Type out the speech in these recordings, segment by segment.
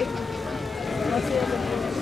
です。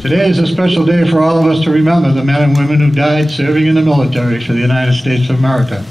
Today is a special day for all of us to remember the men and women who died serving in the military for the United States of America.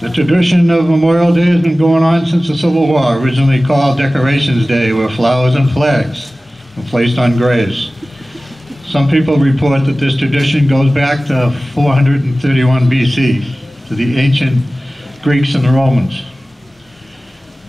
The tradition of Memorial Day has been going on since the Civil War, originally called Decorations Day, where flowers and flags were placed on graves. Some people report that this tradition goes back to 431 BC, to the ancient Greeks and the Romans.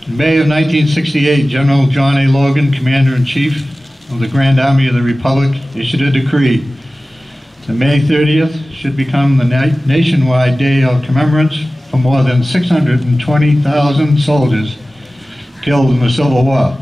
In May of 1968, General John A. Logan, Commander-in-Chief of the Grand Army of the Republic, issued a decree that May 30th should become the na- nationwide day of commemorates for more than 620,000 soldiers killed in the Civil War.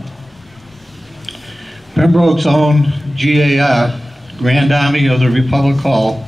Pembroke's own GAR, Grand Army of the Republic Hall,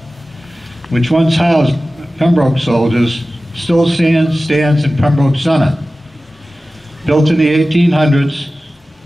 which once housed Pembroke soldiers, still stands, stands in Pembroke Center. Built in the 1800s,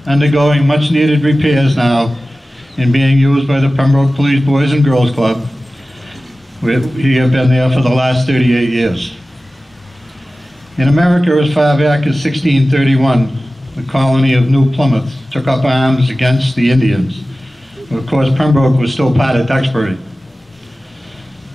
undergoing much needed repairs now and being used by the Pembroke Police Boys and Girls Club. We we have been there for the last 38 years. In America, as far back as 1631, the colony of New Plymouth took up arms against the Indians. Of course, Pembroke was still part of Duxbury.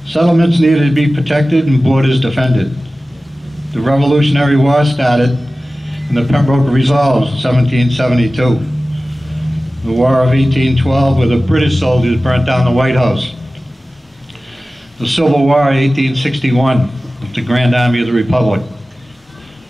Settlements needed to be protected and borders defended. The Revolutionary War started the Pembroke Resolves in 1772. The War of 1812, where the British soldiers burnt down the White House. The Civil War of 1861, with the Grand Army of the Republic.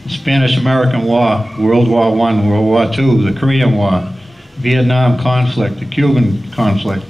The Spanish-American War, World War I, World War II, the Korean War, Vietnam conflict, the Cuban conflict,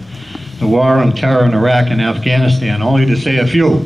the war on terror in Iraq and Afghanistan, only to say a few.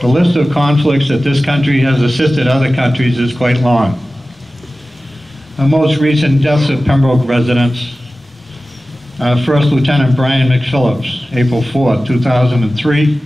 The list of conflicts that this country has assisted other countries is quite long. The most recent deaths of Pembroke residents, uh, First Lieutenant Brian McPhillips, April 4, 2003.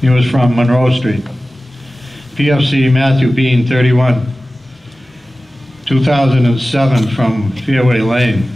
He was from Monroe Street. PFC Matthew Bean, 31, 2007 from Fairway Lane.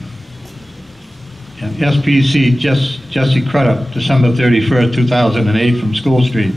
And SPC Jess, Jesse Crudup, December 31, 2008 from School Street.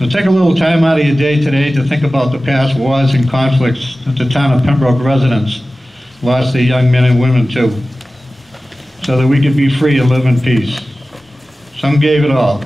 So take a little time out of your day today to think about the past wars and conflicts that the town of Pembroke residents lost their young men and women to, so that we could be free and live in peace. Some gave it all.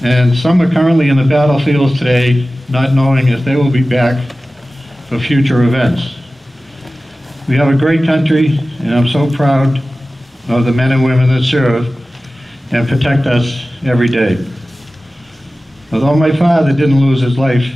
And some are currently in the battlefields today, not knowing if they will be back for future events. We have a great country, and I'm so proud of the men and women that serve and protect us every day. Although my father didn't lose his life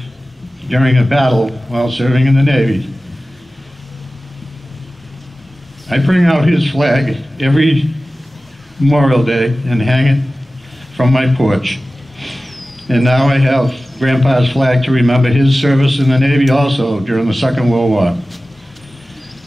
during a battle while serving in the Navy, I bring out his flag every Memorial Day and hang it from my porch. And now I have Grandpa's flag to remember his service in the Navy also during the Second World War.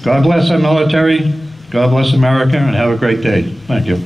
God bless our military, God bless America, and have a great day. Thank you.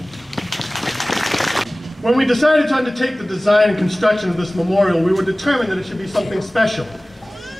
When we decided to undertake the design and construction of this memorial, we were determined that it should be something special.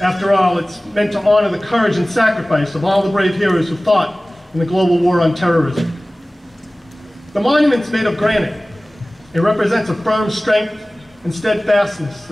After all, it's meant to honor the courage and sacrifice of all the brave heroes who fought in the global war on terrorism. The monument's made of granite. It represents a firm strength and steadfastness,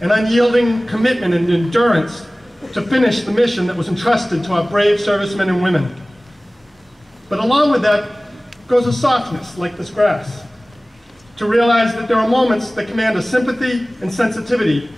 an unyielding commitment and endurance to finish the mission that was entrusted to our brave servicemen and women. But along with that goes a softness like this grass to realize that there are moments that command a sympathy and sensitivity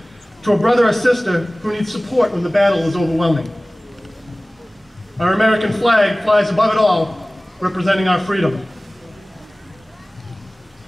to a brother or sister who needs support when the battle is overwhelming. Our American flag flies above it all, representing our freedom.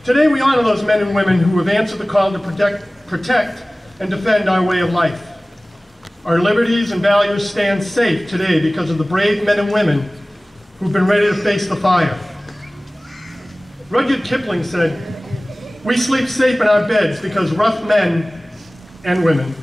Today we honor those men and women who have answered the call to protect, protect and defend our way of life. Our liberties and values stand safe today because of the brave men and women who've been ready to face the fire. Rudyard Kipling said, we sleep safe in our beds because rough men and women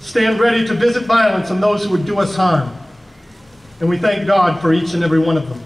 stand ready to visit violence on those who would do us harm. And we thank God for each and every one of them.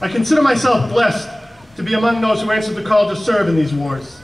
I consider myself blessed to be among those who answered the call to serve in these wars,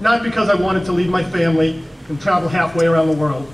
not because I wanted to leave my family and travel halfway around the world,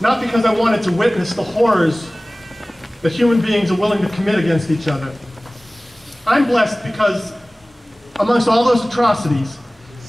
not because I wanted to witness the horrors that human beings are willing to commit against each other. I'm blessed because Amongst all those atrocities,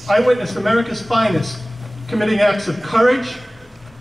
I witnessed America's finest committing acts of courage,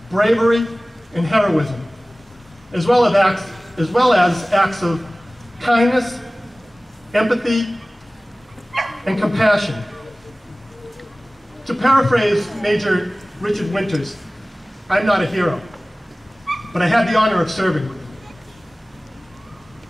bravery, and heroism, as well as acts, as well as acts of kindness, empathy, and compassion. To paraphrase Major Richard Winters, I'm not a hero, but I had the honor of serving with them.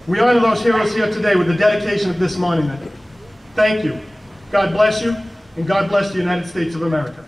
We honor those heroes here today with the dedication of this monument. Thank you. God bless you, and God bless the United States of America.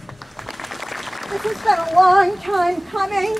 This has been a long time coming.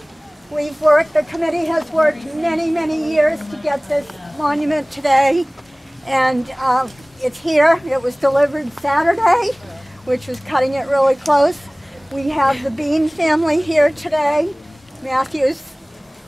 We've worked, the committee has worked many, many years to get this monument today. And uh, it's here. It was delivered Saturday, which was cutting it really close. We have the Bean family here today, Matthew's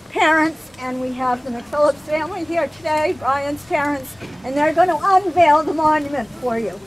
parents, and we have the McPhillips family here today, Brian's parents, and they're going to unveil the monument for you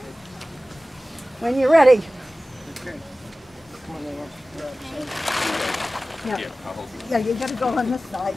when you're ready. Okay. Yeah. Yeah, you gotta go on this side.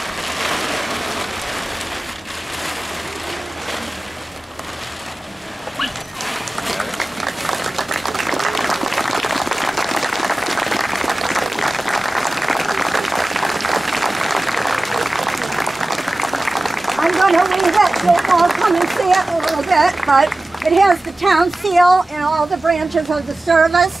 I'm going to read it. You'll all come and see it a little bit, but it has the town seal and all the branches of the service.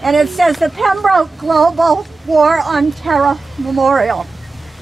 And it says the Pembroke Global War on Terror Memorial.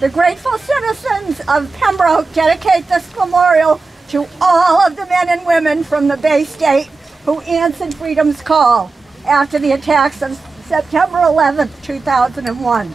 The grateful citizens of Pembroke dedicate this memorial to all of the men and women from the Bay State who answered freedom's call after the attacks of September 11, 2001.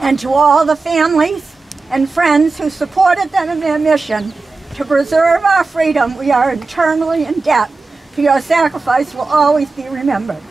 And to all the families, and friends who supported them in their mission to preserve our freedom, we are eternally in debt. For your sacrifice will always be remembered.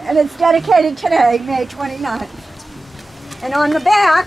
And it's dedicated today, May 29th. And on the back,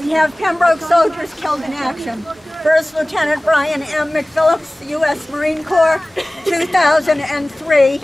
we have Pembroke soldiers killed in action. First Lieutenant Brian M. McPhillips, U.S. Marine Corps, 2003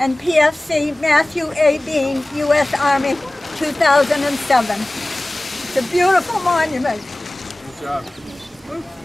and PFC Matthew A. Bean, U.S. Army, 2007. It's a beautiful monument. Good job. Hmm.